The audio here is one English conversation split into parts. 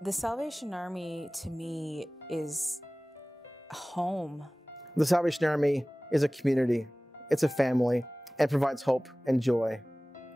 The Salvation Army to me is home. The Salvation Army is a community, it's a family, and provides hope and joy.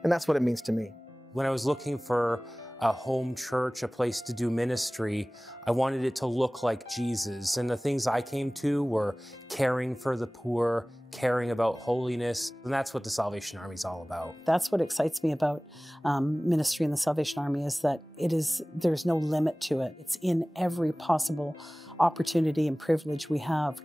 And that's what it means to me. When I was looking for a home church, a place to do ministry, I wanted it to look like Jesus. And the things I came to were caring for the poor, caring about holiness. And that's what the Salvation Army is all about. That's what excites me about um, ministry in the Salvation Army is that it is, there's no limit to it. It's in every possible opportunity and privilege we have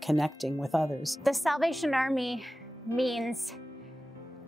connecting with others. The Salvation Army means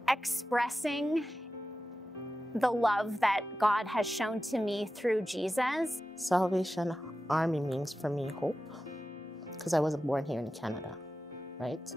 expressing the love that God has shown to me through Jesus. Salvation Army means for me hope because I wasn't born here in Canada, right?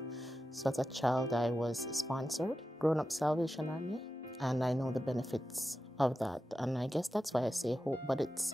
So as a child, I was sponsored, grown up Salvation Army, and I know the benefits of that. And I guess that's why I say hope, but it's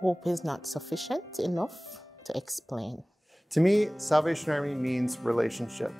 hope is not sufficient enough to explain. To me, Salvation Army means relationship.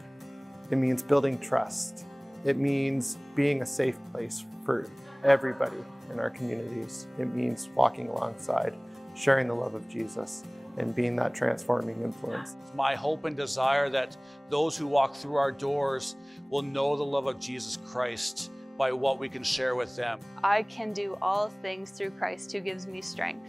It means building trust. It means being a safe place for everybody in our communities. It means walking alongside, sharing the love of Jesus, and being that transforming influence. It's my hope and desire that those who walk through our doors will know the love of Jesus Christ by what we can share with them. I can do all things through Christ who gives me strength.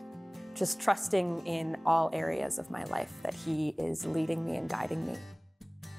Just trusting in all areas of my life that He is leading me and guiding me.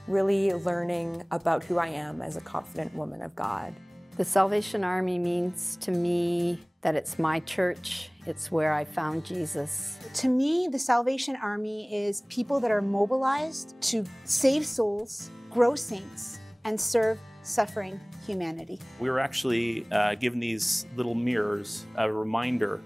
Really learning about who I am as a confident woman of God. The Salvation Army means to me that it's my church, it's where I found Jesus. To me, the Salvation Army is people that are mobilized to save souls, grow saints, and serve suffering humanity. We were actually uh, given these little mirrors, a reminder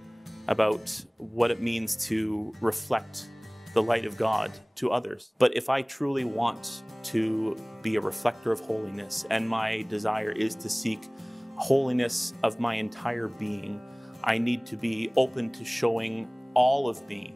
about what it means to reflect the light of God to others. But if I truly want to be a reflector of holiness and my desire is to seek holiness of my entire being, I need to be open to showing all of me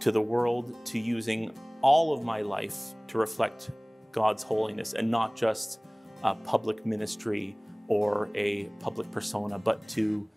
to the world, to using all of my life to reflect God's holiness and not just a public ministry or a public persona, but to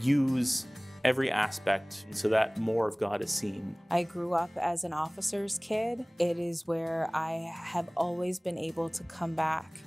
use every aspect so that more of God is seen. I grew up as an officer's kid. It is where I have always been able to come back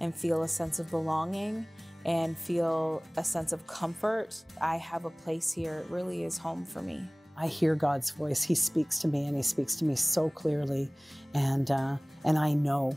and feel a sense of belonging and feel a sense of comfort. I have a place here. It really is home for me. I hear God's voice. He speaks to me and he speaks to me so clearly and, uh, and I know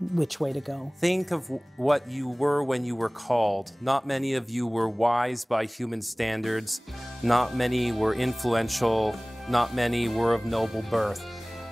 which way to go. Think of what you were when you were called. Not many of you were wise by human standards. Not many were influential. Not many were of noble birth.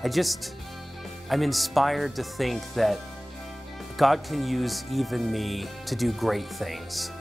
I just, I'm inspired to think that God can use even me to do great things.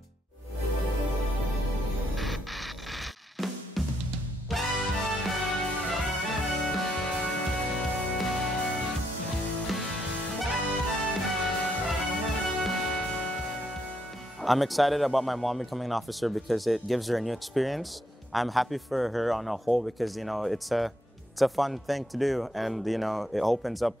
I'm excited about my mom becoming an officer because it gives her a new experience. I'm happy for her on a whole because, you know, it's a, it's a fun thing to do and, you know, it opens up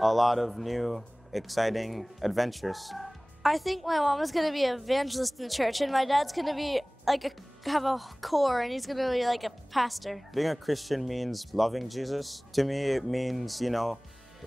a lot of new, exciting adventures. I think my mom is going to be an evangelist in the church and my dad's going to be like a, have a corps and he's going to be like a pastor. Being a Christian means loving Jesus. To me, it means, you know,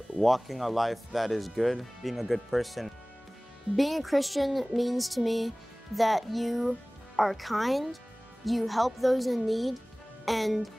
walking a life that is good, being a good person. Being a Christian means to me that you are kind, you help those in need, and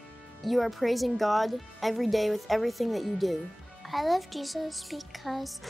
you are praising God every day with everything that you do. I love Jesus because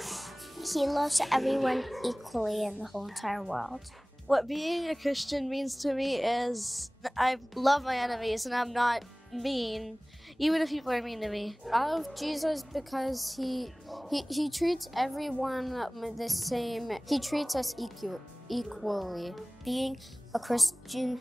he loves everyone equally in the whole entire world. What being a Christian means to me is I love my enemies and I'm not mean, even if people are mean to me. I love Jesus because he he, he treats everyone the same. He treats us equal, equally. Being a Christian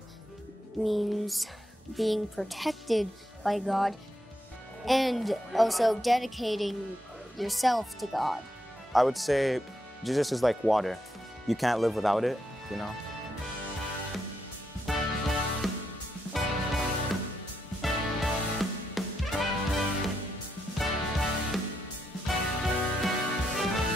means being protected by God and also dedicating yourself to God. I would say Jesus is like water. You can't live without it, you know?